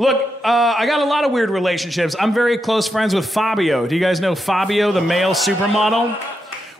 Look, uh, I got a lot of weird relationships. I'm very close friends with Fabio. Do you guys know Fabio, the male supermodel?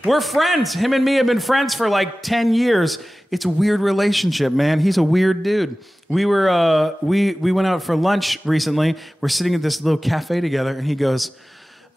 We're friends. Him and me have been friends for like 10 years. It's a weird relationship, man. He's a weird dude. We were uh, we we went out for lunch recently. We're sitting at this little cafe together, and he goes,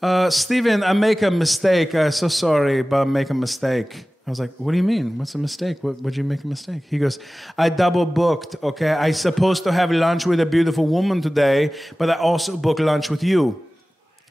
uh, "Stephen, I make a mistake. I'm so sorry, but I make a mistake." I was like, "What do you mean? What's a mistake? What would you make a mistake?" He goes, "I double booked. Okay, I supposed to have lunch with a beautiful woman today, but I also booked lunch with you.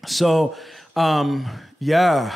So, um, yeah."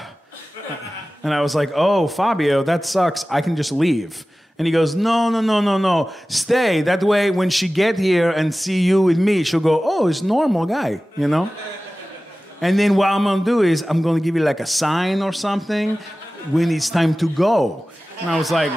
And I was like, "Oh, Fabio, that sucks. I can just leave." And he goes, "No, no, no, no, no. Stay. That way, when she get here and see you with me, she'll go, "Oh, it's normal guy," you know." And then what I'm gonna do is I'm gonna give you like a sign or something when it's time to go. And I was like,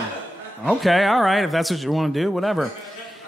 okay, all right, if that's what you want to do, whatever.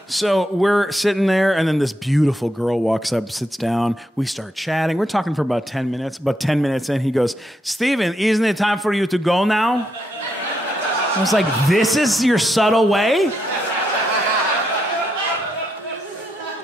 So we're sitting there, and then this beautiful girl walks up, sits down. We start chatting. We're talking for about 10 minutes. About 10 minutes in, he goes, Stephen, isn't it time for you to go now? I was like, this is your subtle way?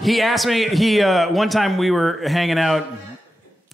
He asked me, he, uh, one time we were hanging out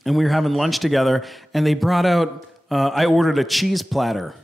and we were having lunch together, and they brought out uh, I ordered a cheese platter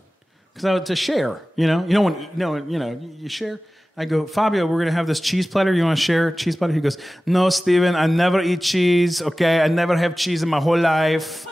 because I was to share. You know, you know when you know you know you share. I go, Fabio, we're gonna have this cheese platter. You want to share cheese platter? He goes, No, Stephen, I never eat cheese. Okay, I never have cheese in my whole life.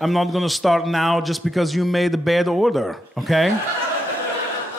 I'm not gonna start now just because you made a bad order. Okay.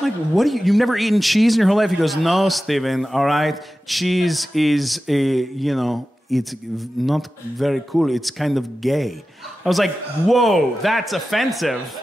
Like, what do you? You've never eaten cheese in your whole life? He goes, No, Stephen. All right, cheese is a you know it's not very cool. It's kind of gay. I was like, whoa, that's offensive.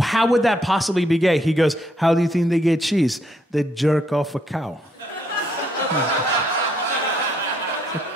How would that possibly be gay? He goes, How do you think they get cheese? They jerk off a cow.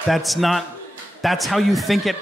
that's not, that's how you think it,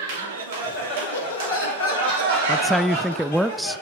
that's how you think it works?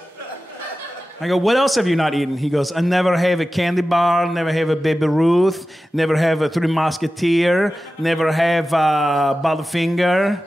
I go, what else have you not eaten? He goes, I never have a candy bar, never have a Baby Ruth, never have a Three Musketeer, never have a Butterfinger,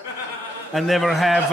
I never have,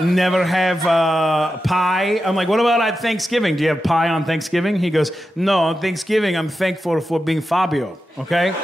um, never have uh, pie. I'm like, what about at Thanksgiving? Do you have pie on Thanksgiving? He goes, no, on Thanksgiving, I'm thankful for being Fabio, okay?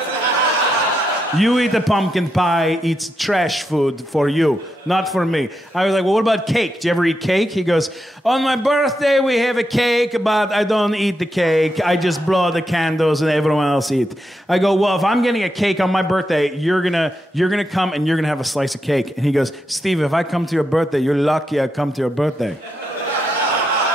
You eat the pumpkin pie, it's trash food for you, not for me. I was like, well, what about cake? Do you ever eat cake? He goes, on my birthday, we have a cake, but I don't eat the cake. I just blow the candles and everyone else eat. I go, well, if I'm getting a cake on my birthday, you're gonna, you're gonna come and you're gonna have a slice of cake. And he goes, Steve, if I come to your birthday, you're lucky I come to your birthday.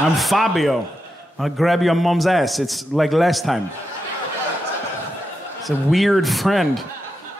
I'm Fabio. I'll grab your mom's ass. It's like last time. He's a weird friend.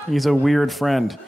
He's a weird friend.